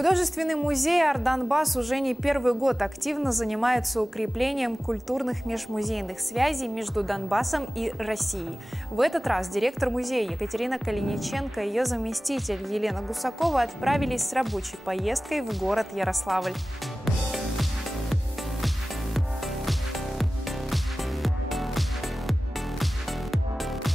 Художественный музей «Арданбас» уже не первый год активно занимается укреплением культурных межмузейных связей между Донбассом и Россией. В этот раз директор музея Екатерина Калиниченко и ее заместитель Елена Гусакова отправились с рабочей поездкой в город Ярославль.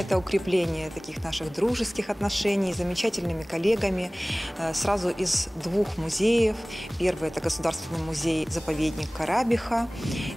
Это укрепление таких наших дружеских отношений с замечательными коллегами э, сразу из двух музеев. Первый – это Государственный музей-заповедник Карабиха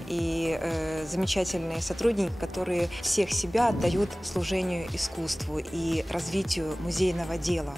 и э, замечательные сотрудники, которые всех себя отдают служению искусству и развитию музейного дела.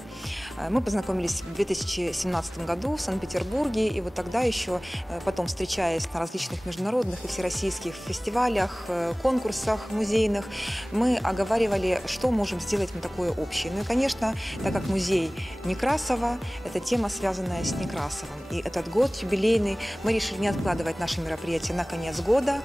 Э, мы познакомились в 2017 году в Санкт-Петербурге, и вот тогда еще, э, потом встречаясь на различных международных и всероссийских фестивалях, конкурсах музейных, мы оговаривали подумали, что можем сделать мы такое общее. Ну и, конечно, так как музей Некрасова, это тема, связанная с Некрасовым. И этот год юбилейный мы решили не откладывать наши мероприятия на конец года,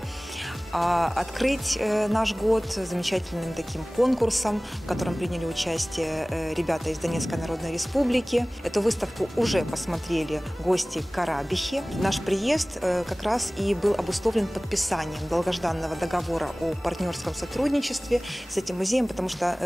а открыть э, наш год замечательным таким конкурсом, в котором приняли участие э, ребята из Донецкой Народной Республики. Эту выставку уже посмотрели гости Карабихи. Наш приезд э, как раз и был обусловлен подписанием долгожданного договора о партнерском сотрудничестве с этим музеем, потому что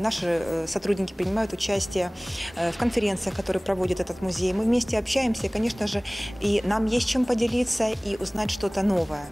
наши сотрудники принимают участие в конференциях, которые проводит этот музей. Мы вместе общаемся, и, конечно же, и нам есть чем поделиться и узнать что-то новое.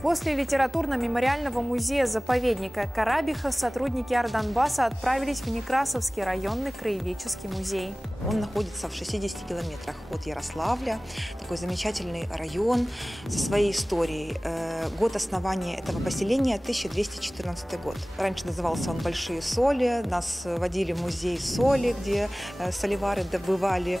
После литературно-мемориального музея-заповедника Карабиха сотрудники Ардонбасса отправились в Некрасовский районный краеведческий музей. Он находится в 60 километрах от Ярославля. Такой замечательный район со своей историей. Э, год основания этого поселения 1214 год. Раньше назывался он Большие соли. Нас водили в музей соли, где э, соливары добывали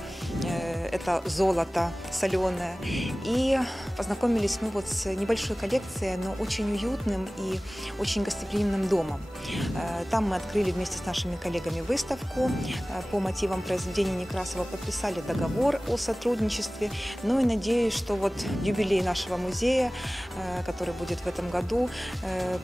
э, это золото соленое. И познакомились мы вот с небольшой коллекцией но очень уютным и очень гостеприимным домом. Э, там мы открыли вместе с нашими коллегами выставку э, по мотивам произведения Некрасова, подписали договор о сотрудничестве. Ну и надеюсь, что вот юбилей нашего музея, э, который будет в этом году,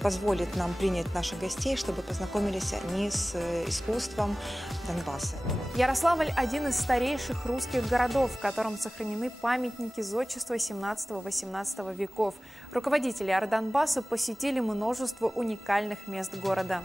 позволит нам принять наших гостей, чтобы познакомились они с искусством Донбасса. Ярославль – один из старейших русских городов, в котором сохранены памятники зодчества 17-18 веков. Руководитель Жители Ардонбасса посетили множество уникальных мест города.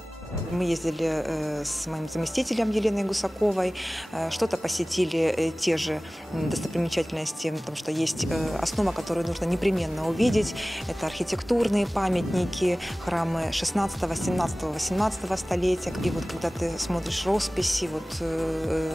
Мы ездили э, с моим заместителем Еленой Гусаковой, э, что-то посетили э, те же достопримечательности, потому что есть основа, которую нужно непременно увидеть. Это архитектурные памятники, храмы 16, 17, 18 столетия. И вот когда ты смотришь росписи, вот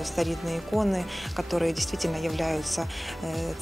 старинные иконы, которые действительно являются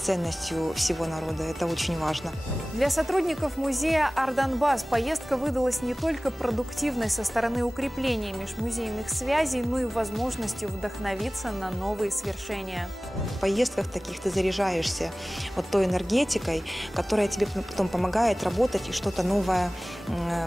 ценностью всего народа, это очень важно. Для сотрудников музея «Арданбас» поездка выдалась не только продуктивной со стороны укрепления межмузейных связей, но и возможностью вдохновиться на новые свершения. В поездках таких ты заряжаешься вот той энергетикой, которая тебе потом помогает работать и что-то новое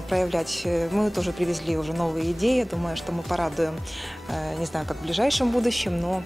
проявлять. Мы тоже привезли уже новые идеи, думаю, что мы порадуем, э, не знаю, как в ближайшем будущем, но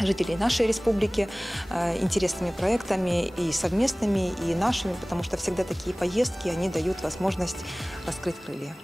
жителей нашей республики э, интересными проектами и совместными, и нашими, потому что всегда такие поездки, они дают возможность раскрыть крылья.